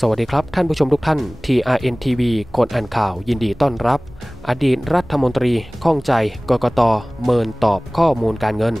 สวัสดีครับ ท่านผู้ชมทุกท่าน TRN TV คนอ่านข่าวยินดีต้อนรับ อดีตรัฐมนตรีข้องใจกกตเมินตอบข้อมูลการเงิน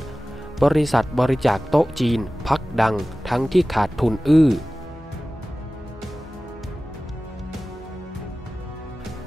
บริษัทบริจาคโต๊ะจีน พักดังทั้งที่ขาดทุนอื้อ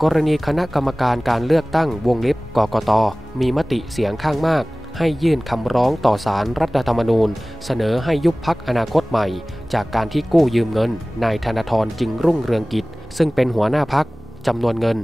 กรณีคณะกรรมการการเลือกตั้งวงเล็บกกตมีมติเสียงข้างมาก ให้ยื่นคำร้องต่อสารรัฐธรรมนูญ เสนอให้ยุบพักอนาคตใหม่ จากการที่กู้ยืมเงิน นายธนาธรจึงรุ่งเรืองกิจ ซึ่งเป็นหัวหน้าพักจำนวนเงิน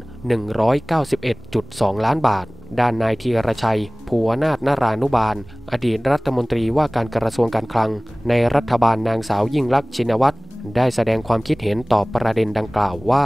191.2 ล้านบาท ด้านนายธีรชัยภูวนาถนารานุบาล อดีตรัฐมนตรีว่าการกระทรวงการคลัง ในรัฐบาลนางสาวยิ่งลักษณ์ชินวัตรได้แสดงความคิดเห็นต่อประเด็นดังกล่าวว่า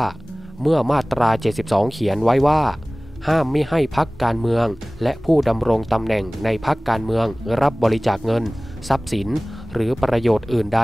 เมื่อมาตรา 72 เขียนไว้ว่า ห้ามไม่ให้พักการเมือง และผู้ดำรงตำแหน่งในพักการเมืองรับบริจาคเงิน ทรัพย์สิน หรือประโยชน์อื่นใด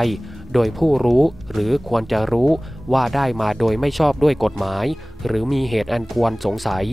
โดยผู้รู้หรือควรจะรู้ว่าได้มาโดยไม่ชอบด้วยกฎหมาย หรือมีเหตุอันควรสงสัย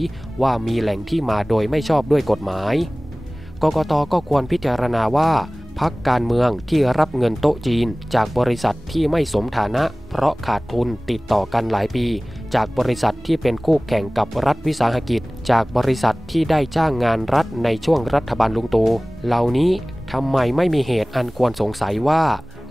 ว่ามีแหล่งที่มาโดยไม่ชอบด้วยกฎหมาย กกตก็ควรพิจารณาว่าพักการเมืองที่รับเงินโต๊ะจีนจากบริษัทที่ไม่สมฐานะ เพราะขาดทุนติดต่อกันหลายปี จากบริษัทที่เป็นคู่แข่งกับรัฐวิสาหกิจ จากบริษัทที่ได้จ้างงานรัฐในช่วงรัฐบาลลุงตู่เหล่านี้ทำไมไม่มีเหตุอันควรสงสัยว่า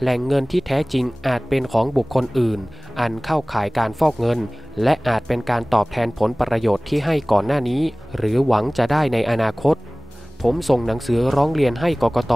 แหล่งเงินที่แท้จริงอาจเป็นของบุคคลอื่น อันเข้าข่ายการฟอกเงิน และอาจเป็นการตอบแทนผลประโยชน์ที่ให้ก่อนหน้านี้ หรือหวังจะได้ในอนาคต ผมส่งหนังสือร้องเรียนให้กกต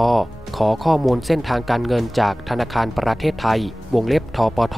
ขอข้อมูลเส้นทางการเงินจากธนาคารประเทศไทย วงเล็บทปท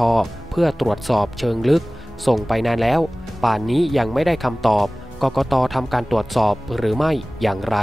เพื่อตรวจสอบเชิงลึก ส่งไปนานแล้ว ป่านนี้ยังไม่ได้คำตอบ กกตทำการตรวจสอบหรือไม่อย่างไร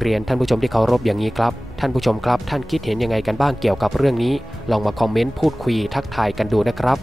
เรียนท่านผู้ชมที่เคารพอย่างนี้ครับ ท่านผู้ชมครับ ท่านคิดเห็นยังไงกันบ้างเกี่ยวกับเรื่องนี้ ลองมาคอมเมนต์พูดคุยทักทายกันดูนะครับ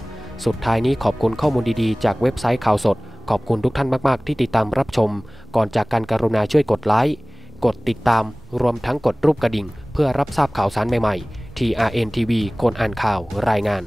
สุดท้ายนี้ขอบคุณข้อมูลดีๆ จากเว็บไซต์ข่าวสด ขอบคุณทุกท่านมากๆ ที่ติดตามรับชม ก่อนจากการกรุณาช่วยกดไลค์กดติดตาม รวมทั้งกดรูปกระดิ่ง เพื่อรับทราบข่าวสารใหม่ๆ TRN TV คนอ่านข่าวรายงาน